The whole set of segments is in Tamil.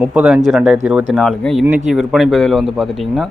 முப்பது அஞ்சு ரெண்டாயிரத்தி இருபத்தி நாலுங்க. இன்றைக்கி விற்பனை பதிவில் வந்து பார்த்துட்டிங்கன்னா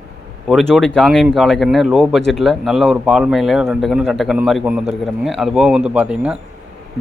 ஒரு ஜோடி காங்கேயம் காளைக்கன்று லோ பட்ஜெட்டில் நல்ல ஒரு பால்மையில் ரெண்டு கன்று ரெட்டை கன்று மாதிரி கொண்டு வந்திருக்கிறோமுங்க. அதுபோக வந்து பார்த்திங்கன்னா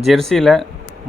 ஜெர்சியில்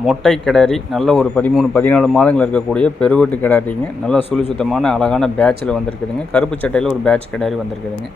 மொட்டை கிடாரி நல்ல ஒரு பதிமூணு பதினாலு மாதங்கள் இருக்கக்கூடிய பெருவெட்டு கிடாரிங்க. நல்ல சுழி சுத்தமான அழகான பேட்சில் வந்திருக்குதுங்க. கருப்பு சட்டையில் ஒரு பேட்ச் கிடாரி வந்திருக்குதுங்க.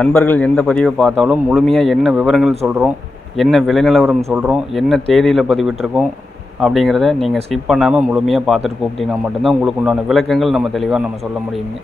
நண்பர்கள் எந்த பதிவை பார்த்தாலும் முழுமையாக என்ன விவரங்கள் சொல்கிறோம் என்ன விலை நிலவரம் சொல்கிறோம் என்ன தேதியில் பதிவிட்டிருக்கோம் அப்படிங்கிறத நீங்கள் ஸ்கிப் பண்ணாமல் முழுமையாக பார்த்துட்டு கூப்பிட்டீங்கன்னா மட்டும்தான் உங்களுக்கு உண்டான விளக்கங்கள் நம்ம தெளிவாக நம்ம சொல்ல முடியுங்க.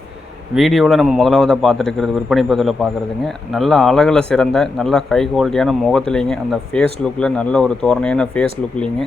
வீடியோவில் நம்ம முதலாவதாக பார்த்துருக்கிறது விற்பனை பதிவில் பார்க்குறதுங்க. நல்ல அழகில் சிறந்த நல்ல ஹை குவாலிட்டியான முகத்துலேங்க அந்த ஃபேஸ் லுக்கில் நல்ல ஒரு தோரணையான ஃபேஸ் லுக்லேங்க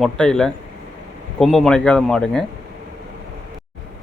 மொட்டையில் கொம்பு முளைக்காத மாடுங்க.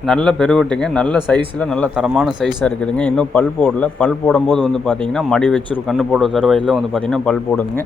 நல்ல பெருவெட்டுங்க நல்ல சைஸில் நல்ல தரமான சைஸாக இருக்குதுங்க. இன்னும் பல் போடல. பல் போடும்போது வந்து பார்த்திங்கன்னா மடி வச்சு கண்ணு போடுற தருவாயில் வந்து பார்த்திங்கன்னா பல் போடுங்க.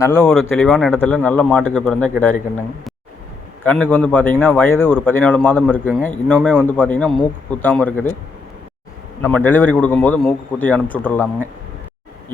நல்ல ஒரு தெளிவான இடத்துல நல்ல மாட்டுக்கு பிறந்த கிடாரி கண்ணுங்க. கண்ணுக்கு வந்து பார்த்திங்கன்னா வயது ஒரு பதினாலு மாதம் இருக்குங்க. இன்னுமே வந்து பார்த்திங்கன்னா மூக்கு குத்தாமல் இருக்குது. நம்ம டெலிவரி கொடுக்கும்போது மூக்கு குத்தி அனுப்பிச்சி விட்றலாமுங்க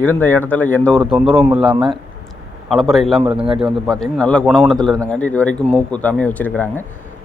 இருந்த இடத்துல எந்த ஒரு தொந்தரவும் இல்லாமல் அலப்பறை இல்லாமல் இருந்தங்காட்டி வந்து பார்த்திங்கன்னா நல்ல குணகுணத்தில் இருந்தங்காட்டி இது வரைக்கும் மூக்கு குத்தாமே வச்சுருக்கிறாங்க.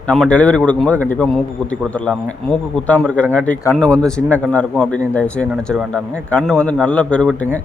நம்ம டெலிவரி கொடுக்கும்போது கண்டிப்பாக மூக்கு குத்தி கொடுத்துடலாமுங்க. மூக்கு குத்தாமல் இருக்கிறங்காட்டி கண் வந்து சின்ன கண்ணாக இருக்கும் அப்படின்னு இந்த விஷயம் நினச்சிட வேண்டாமுங்க. கண் வந்து நல்ல பெருவிட்டுங்க.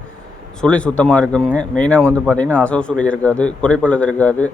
சுழி சுத்தமாக இருக்குங்க. மெயினாக வந்து பார்த்திங்கன்னா அசோ சுழி இருக்காது குறைப்பழுது இருக்காது.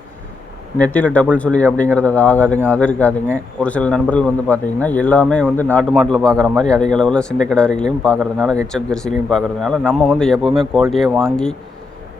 நெத்தியில் டபுள் சுழி அப்படிங்கிறது அது ஆகாதுங்க அது இருக்காதுங்க. ஒரு சில நண்பர்கள் வந்து பார்த்திங்கன்னா எல்லாமே வந்து நாட்டு மாட்டில் பார்க்குற மாதிரி அதிக அளவில் சிந்தக்கிடாரிகளையும் பார்க்குறதுனால ஹெச்எப் ஜெர்சிலையும் பார்க்குறதுனால நம்ம வந்து எப்போவுமே குவாலிட்டியாக வாங்கி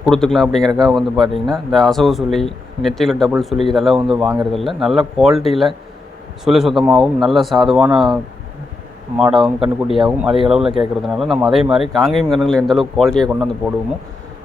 கொடுத்துக்கலாம் அப்படிங்கிறக்காக வந்து பார்த்திங்கன்னா இந்த அசவு சுழி நெத்தியில் டபுள் சுழி இதெல்லாம் வந்து வாங்குறதில்ல. நல்ல குவாலிட்டியில் சுழி சுத்தமாகவும் நல்ல சாதுவான மாடாகவும் கண்ணுக்குட்டியாகவும் அதிக அளவில் கேட்குறதுனால நம்ம அதே மாதிரி காங்கேயம் கண்ணுகள் எந்த அளவுக்கு குவாலிட்டியாக கொண்டு வந்து போடுவோமோ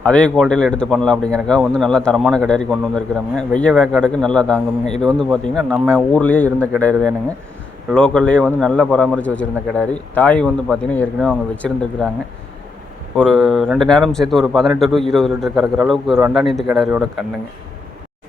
அதே குவாலிட்டியில் எடுத்து பண்ணலாம் அப்படிங்கிறக்காக வந்து நல்ல தரமான கிடாரி கொண்டு வந்திருக்கிறோங்க வெய்ய வேக்காடுக்கு நல்லா தாங்குங்க இது வந்து பார்த்திங்கன்னா நம்ம ஊர்லேயே இருந்த கிடாரி வேணுங்க லோக்கல்லையே வந்து நல்லா பராமரித்து வச்சுருந்த கிடாரி தாய் வந்து பார்த்திங்கன்னா ஏற்கனவே அவங்க வச்சுருந்துருக்குறாங்க. ஒரு ரெண்டு நேரம் சேர்த்து ஒரு பதினெட்டு டு இருபது லிட்டர் கறக்கிற அளவுக்கு ஒரு ரெண்டாணியத்து கிடாரியோட கண்ணுங்க.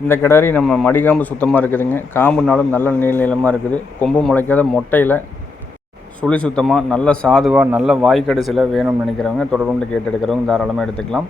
இந்த கிடாரி நம்ம மடிகாம்பு சுத்தமாக இருக்குதுங்க. காம்புனாலும் நல்ல நீள நீளமாக இருக்குது. கொம்பு முளைக்காத மொட்டையில் சுழி சுத்தமாக நல்ல சாதுவாக நல்ல வாய்க்கடிசில் வேணும்னு நினைக்கிறவங்க தொடர்புண்டு கேட்டு எடுக்கிறவங்க தாராளமாக எடுத்துக்கலாம்.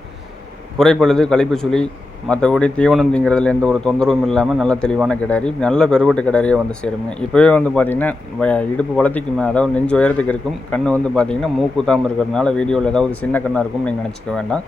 குறைப்பழுது கழிப்பு சுழி மற்றபடி தீவனம் திங்கிறதுல எந்த ஒரு தொந்தரவும் இல்லாமல் நல்ல தெளிவான கிடாரி நல்ல பெருவட்டு கிடாரியாக வந்து சேருங்க. இப்போவே வந்து பார்த்திங்கன்னா வ- இடுப்பு வளர்த்திக்கு அதாவது நெஞ்சு உயரத்துக்கு இருக்கும் கண் வந்து பார்த்திங்கன்னா மூக்குத்தாமல் இருக்கிறதுனால வீடியோவில் ஏதாவது சின்ன கண்ணாக இருக்கும்னு நீங்கள் நினச்சிக்க வேண்டாம்.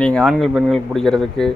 நீங்கள் ஆண்கள் பெண்கள் பிடிக்கிறதுக்கு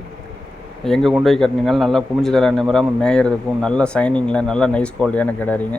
எங்கே கொண்டு போய் கட்டினீங்கனாலும் நல்லா குமிஞ்சு தலை நிமிராமல் மேயறதுக்கும் நல்ல சைனிங்கில் நல்ல நைஸ் குவாலிட்டியான கிடாரிங்க.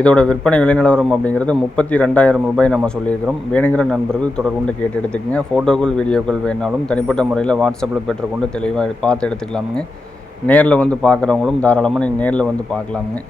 இதோட விற்பனை விலை நிலவரம் அப்படிங்கிறது முப்பத்தி ரெண்டாயிரம் ரூபாய் நம்ம சொல்லியிருக்கிறோம். வேணுங்கிற நண்பர்கள் தொடர்கொண்டு கேட்டு எடுத்துக்கங்க. ஃபோட்டோக்கள் வீடியோக்கள் வேணாலும் தனிப்பட்ட முறையில் வாட்ஸ்அப்பில் பெற்றுக்கொண்டு தெளிவாக பார்த்து எடுத்துக்கலாமுங்க. நேரில் வந்து பார்க்குறவங்களும் தாராளமாக நீங்கள் நேரில் வந்து பார்க்கலாமுங்க.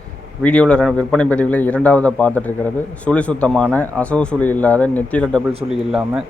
வீடியோவில் விற்பனை பதிவில் இரண்டாவதாக பார்த்துட்ருக்கிறது சுழி சுத்தமான அசவு சுழி இல்லாத நெத்தியில் டபுள் சுழி இல்லாமல்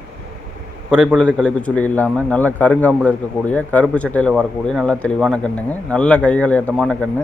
குறைப்பொழுது கழிப்பு சுழி இல்லாமல் நல்ல கருங்காம்பில் இருக்கக்கூடிய கருப்பு சட்டையில் வரக்கூடிய நல்ல தெளிவான கண்ணுங்க. நல்ல கைகள் ஏத்தமான கண்ணு.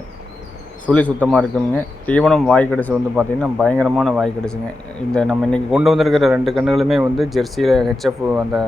சுழி சுத்தமாக இருக்குங்க தீவனம் வாய் வந்து பார்த்திங்கன்னா பயங்கரமான வாய் கடிசுங்க இந்த நம்ம இன்றைக்கி கொண்டு வந்திருக்கிற ரெண்டு கண்ணுகளுமே வந்து ஜெர்சியில் ஹெச்எஃப் அந்த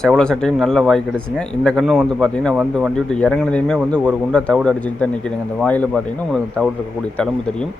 செவல சட்டையும் நல்ல வாய் கடிச்சுங்க இந்த கண்ணும் வந்து பார்த்திங்கன்னா வந்து வண்டி விட்டு இறங்குனதையுமே வந்து ஒரு குண்டா தவிடு அடிச்சுட்டு தான் நிற்கிதுங்க அந்த வாயில் பார்த்திங்கன்னா உங்களுக்கு தவிடு இருக்கக்கூடிய தழும்பு தெரியும்.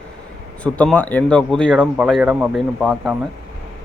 சுத்தமாக எந்த புது இடம் பல இடம் அப்படின்னு பார்க்காம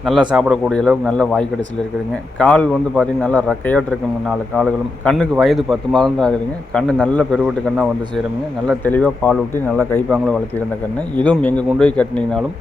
நல்லா சாப்பிடக்கூடிய அளவுக்கு நல்ல வாய் இருக்குதுங்க. கால் வந்து பார்த்திங்கன்னா நல்லா ரக்கையாட்டு இருக்குங்க நாலு கால்களும். கண்ணுக்கு வயது பத்து மாதம் தான் ஆகுதுங்க. கண்ணு நல்ல பெருவட்டு கண்ணாக வந்து சேருங்க நல்லா தெளிவாக பால் ஊட்டி நல்லா கைப்பாங்களும் வளர்த்திருந்த கண்ணு. இதுவும் எங்கே கொண்டு போய் கட்டினீங்கனாலும்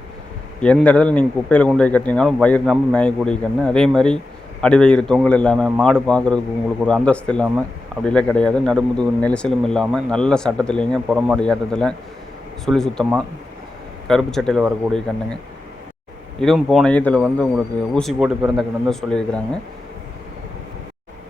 எந்த இடத்துல நீங்கள் குப்பையில் கொண்டு போய் கட்டினீங்கனாலும் வயிறு நம்ப மேயக்கூடிய கண்ணு. அதே மாதிரி அடிவயிறு தொங்கல் இல்லாமல் மாடு பார்க்குறதுக்கு உங்களுக்கு ஒரு அந்தஸ்து இல்லாமல் அப்படிலாம் கிடையாது. நடுமுது நெரிசலும் இல்லாமல் நல்ல சட்டத்துலேங்க புறமாடு ஏற்றத்தில் சுழி சுத்தமாக கருப்பு சட்டையில் வரக்கூடிய கண்ணுங்க. இதுவும் போன ஈத்தில் வந்து உங்களுக்கு ஊசி போட்டு பிறந்த கண்ணு சொல்லியிருக்கிறாங்க.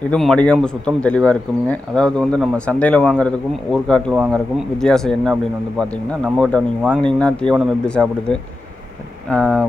இதுவும் மடிகாம்பு சுத்தம் தெளிவாக இருக்குங்க அதாவது வந்து நம்ம சந்தையில் வாங்குறதுக்கும் ஊர்காட்டில் வாங்குறதுக்கும் வித்தியாசம் என்ன அப்படின்னு வந்து பார்த்தீங்கன்னா நம்மகிட்ட நீங்கள் வாங்கினீங்கன்னா தீவனம் எப்படி சாப்பிடுது?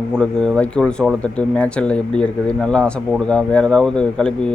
உங்களுக்கு வைக்கோல் சோளத்தட்டு மேய்ச்சலில் எப்படி இருக்குது? நல்லா அசை போடுதா? வேறு ஏதாவது கழிப்பி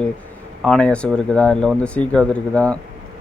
ஆணை அசைவு இருக்குதா? இல்லை வந்து சீக்காது இருக்குதா?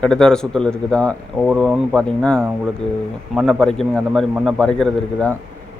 கடுத்தார சுத்தல் இருக்குதா? ஒவ்வொரு ஒன்று பார்த்தீங்கன்னா உங்களுக்கு மண்ணை பறைக்குங்க. அந்த மாதிரி மண்ணை பறைக்கிறது இருக்குதா?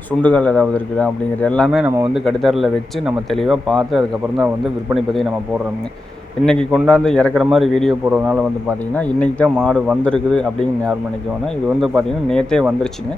சுண்டுகள் ஏதாவது இருக்குதா அப்படிங்கிறது எல்லாமே நம்ம வந்து கடுத்தாரில் வச்சு நம்ம தெளிவாக பார்த்து அதுக்கப்புறம் தான் வந்து விற்பனை பற்றி நம்ம போடுறோங்க இன்றைக்கி கொண்டாந்து இறக்குற மாதிரி வீடியோ போடுறதுனால வந்து பார்த்திங்கன்னா இன்றைக்கி தான் மாடு வந்திருக்குது அப்படின்னு யாரும் நினைக்க இது வந்து பார்த்திங்கன்னா நேற்றே வந்துருச்சுங்க.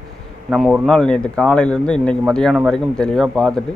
நம்ம ஒரு நாள் நேற்று காலையிலேருந்து இன்றைக்கி மதியானம் வரைக்கும் தெளிவாக பார்த்துட்டு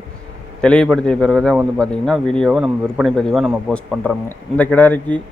தெளிவுபடுத்திய பிறகு தான் வந்து பார்த்திங்கன்னா வீடியோவை நம்ம விற்பனை பதிவாக நம்ம போஸ்ட் பண்ணுறோங்க இந்த கிடாரிக்கு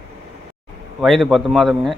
வயது பத்து மாதமுங்க.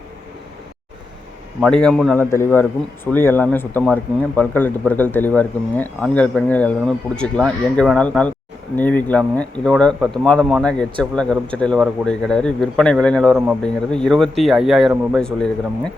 மடிகம்பு நல்லா தெளிவாக இருக்கும். சுழி எல்லாமே சுத்தமாக இருக்குங்க. பற்கள் எட்டு பற்கள் தெளிவாக இருக்குங்க. ஆண்கள் பெண்கள் எல்லாருமே பிடிச்சிக்கலாம். எங்கே வேணாலும் நீவிக்கலாமுங்க. இதோட பத்து மாதமான ஹெச்எஃப்ல கருப்பு சட்டையில் வரக்கூடிய கிடையாது விற்பனை விலை நிலவரம் அப்படிங்கிறது இருபத்தி ஐயாயிரம் ரூபாய் சொல்லியிருக்கிறோமுங்க.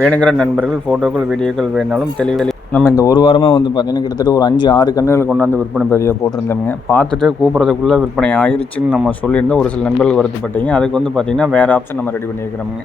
வேணுங்கிற நண்பர்கள் ஃபோட்டோக்கள் வீடியோக்கள் வேணாலும் தெளிவெளி நம்ம இந்த ஒரு வாரமாக வந்து பார்த்திங்கன்னா கிட்டத்தட்ட ஒரு அஞ்சு ஆறு கண்ணுகள் கொண்டாந்து விற்பனை பதிவை போட்டிருந்தோம்ங்க. பார்த்துட்டு கூப்பிட்றதுக்குள்ளே விற்பனை ஆயிடுச்சுன்னு நம்ம சொல்லியிருந்தோம். ஒரு சில நண்பர்கள் வருத்தப்பட்டீங்க. அதுக்கு வந்து பார்த்திங்கன்னா வேறு ஆப்ஷன் நம்ம ரெடி பண்ணியிருக்கிறோமுங்க.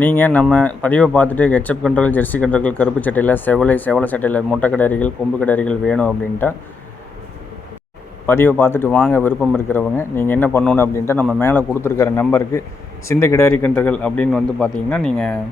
நீங்கள் நம்ம பதிவை பார்த்துட்டு ஹெச்எப் கன்றுகள் ஜெர்சி கன்றுகள் கருப்பு சட்டையில் செவலை செவலை சட்டையில் முட்டை கடாரிகள் கொம்பு கடாரிகள் வேணும் அப்படின்ட்டா பதிவை பார்த்துட்டு வாங்க விருப்பம் இருக்கிறவங்க. நீங்கள் என்ன பண்ணணும் அப்படின்ட்டு நம்ம மேலே கொடுத்துருக்கிற நம்பருக்கு சிந்த கிடாரி கன்றுகள் அப்படின்னு வந்து பார்த்தீங்கன்னா நீங்கள்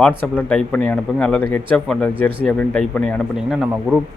வாட்ஸ்அப்பில் டைப் பண்ணி அனுப்புங்க. அல்லது ஹெச்எஃப் அல்லது ஜெர்சி அப்படின்னு டைப் பண்ணி அனுப்புனீங்கன்னா நம்ம குரூப்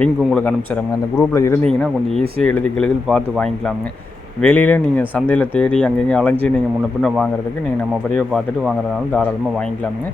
லிங்க் உங்களுக்கு அனுப்பிச்சிடுறாங்க. அந்த குரூப்பில் இருந்தீங்கன்னா கொஞ்சம் ஈஸியாக எழுதி எழுதி பார்த்து வாங்கிக்கலாமுங்க. வெளியில் நீங்கள் சந்தையில் தேடி அங்கேயும் அலைஞ்சு நீங்கள் முன்ன பின்ன வாங்குறதுக்கு நீங்கள் நம்ம பதிவை பார்த்துட்டு வாங்குறதுனால தாராளமாக வாங்கிக்கலாமுங்க.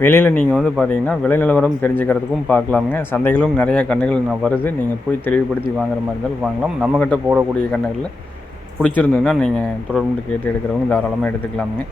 வெளியில் நீங்கள் வந்து பார்த்தீங்கன்னா விலை நிலவரம் தெரிஞ்சுக்கிறதுக்கும் பார்க்கலாமுங்க. சந்தைகளும் நிறையா கண்ணுகள் நான் வருது. நீங்கள் போய் தெளிவுபடுத்தி வாங்குற மாதிரி இருந்தாலும் வாங்கலாம். நம்மக்கிட்ட போடக்கூடிய கண்ணுகளில் பிடிச்சிருந்ததுன்னா நீங்கள் தொடர்பு கேட்டு எடுக்கிறவங்க தாராளமாக எடுத்துக்கலாமுங்க.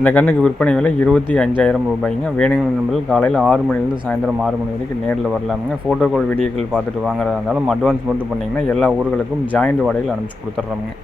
இந்த கண்ணுக்கு விற்பனை விலை இருபத்தி அஞ்சாயிரம் ரூபாய்ங்க. வேணுங்கிற நண்பர்கள் காலையில் ஆறு மணிலேருந்து சாயந்தரம் ஆறு மணி வரைக்கும் நேரில் வரலாமுங்க. ஃபோட்டோ கால் வீடியோக்கள் பார்த்துட்டு வாங்குறதா இருந்தாலும் அட்வான்ஸ் மட்டும் பண்ணிங்கன்னா எல்லா ஊர்களுக்கும் ஜாயிண்ட் வாடகையில் அனுப்பிச்சி கொடுத்துட்றோமுங்க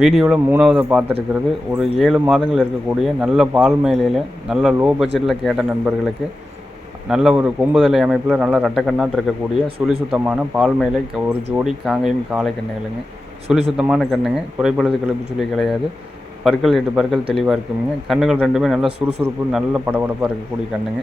வீடியோவில் மூணாவது பார்த்துருக்கிறது ஒரு ஏழு மாதங்கள் இருக்கக்கூடிய நல்ல பால் மேலையில் நல்ல லோ பட்ஜெட்டில் கேட்ட நண்பர்களுக்கு நல்ல ஒரு கொம்புதலை அமைப்பில் நல்ல ரெட்டக்கண்ணாட்டு இருக்கக்கூடிய சுழி சுத்தமான பால் மேலை ஒரு ஜோடி காங்கையும் காளை கண்ணுகளுங்க. சுழி சுத்தமான கண்ணுங்க குறைபழுது கழுப்பு சுழி கிடையாது. பற்கள் எட்டு பற்கள் தெளிவாக இருக்குங்க. கண்ணுகள் ரெண்டுமே நல்ல சுறுசுறுப்பு நல்ல படபடப்பாக இருக்கக்கூடிய கண்ணுங்க.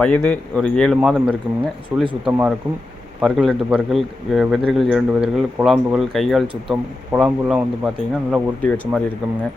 வயது ஒரு ஏழு மாதம் இருக்குங்க. சுழி சுத்தமாக இருக்கும். பற்கள் எட்டு பற்கள் வெதிர்கள் இரண்டு வெதிர்கள் குழாம்புகள் கையால் சுத்தம் குழாம்புலாம் வந்து பார்த்திங்கன்னா நல்லா உருட்டி வச்ச மாதிரி இருக்குங்க.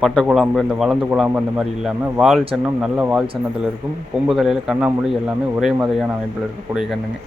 பட்டை குழாம்பு இந்த வளர்ந்த குழாம்பு அந்த மாதிரி இல்லாமல் வால் சன்னம் நல்ல வால் சன்னத்தில் இருக்கும். கொம்பு தலையில் எல்லாமே ஒரே மாதிரியான அமைப்பில் இருக்கக்கூடிய கண்ணுங்க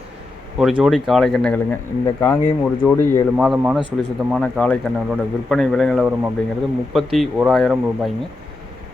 ஒரு ஜோடி காளை கண்ணுகளுங்க இந்த காங்கேயம் ஒரு ஜோடி ஏழு மாதமான சுழி சுத்தமான காளை கண்ணுகளோட விற்பனை விலை நிலவரம் அப்படிங்கிறது முப்பத்தி ஓராயிரம் ரூபாய்ங்க.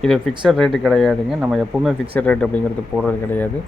இது ஃபிக்ஸட் ரேட்டு கிடையாதுங்க. நம்ம எப்போவுமே ஃபிக்ஸட் ரேட் அப்படிங்கிறது போடுறது கிடையாது.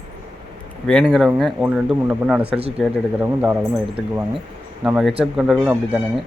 வேணுங்கிறவங்க ஒன்று ரெண்டு முன்ன பின்ன அனுசரித்து கேட்டு எடுக்கிறவங்க தாராளமாக எடுத்துக்குவாங்க. நம்ம ஹெச்அப் கன்றுகளும் அப்படி தானேங்க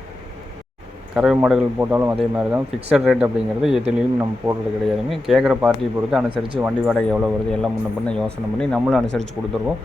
கறவை மாடுகள் போட்டாலும் அதே மாதிரி தான் ஃபிக்ஸட் ரேட் அப்படிங்கிறது எதுலேயும் நம்ம போடுறது கிடையாதுங்க. கேட்குற பார்ட்டியை பொறுத்து அனுசரித்து வண்டி வாடகை எவ்வளோ வருது எல்லாம் முன்ன பண்ண யோசனை பண்ணி நம்மளும் அனுசரித்து கொடுத்துருவோம்.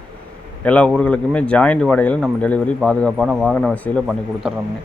எல்லா ஊர்களுக்குமே ஜாயிண்ட் வாடகையில் நம்ம டெலிவரி பாதுகாப்பான வாகன வசதியில் பண்ணி கொடுத்துட்றோங்க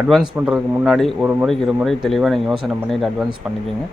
அட்வான்ஸ் பண்ணுறதுக்கு முன்னாடி ஒரு முறைக்கு இரு முறை தெளிவாக நீங்கள் யோசனை பண்ணிவிட்டு அட்வான்ஸ் பண்ணிக்கோங்க.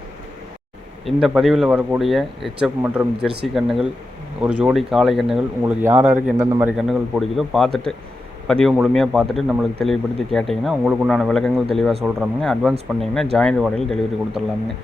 இந்த பதிவில் வரக்கூடிய ஹெச்எஃப் மற்றும் ஜெர்சி கண்ணுகள் ஒரு ஜோடி காளை கண்ணுகள் உங்களுக்கு யார் யாருக்கு எந்தெந்த மாதிரி கண்ணுகள் பிடிக்குதோ பார்த்துட்டு பதிவு முழுமையாக பார்த்துட்டு நம்மளுக்கு தெளிவுபடுத்தி கேட்டிங்கன்னா உங்களுக்கு உண்டான விளக்கங்கள் தெளிவாக சொல்கிறோமுங்க. அட்வான்ஸ் பண்ணிங்கன்னா ஜாயின் வாடகையில் டெலிவரி கொடுத்துடலாமுங்க.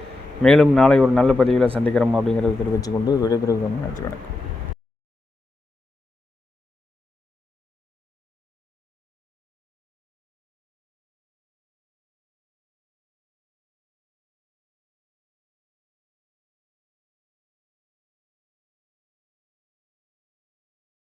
மேலும் நாளை ஒரு நல்ல பதிவில் சந்திக்கிறோம் அப்படிங்கிறத தெரிவித்துக்கொண்டு விடைபெறுகிறோம் நன்றி வணக்கம்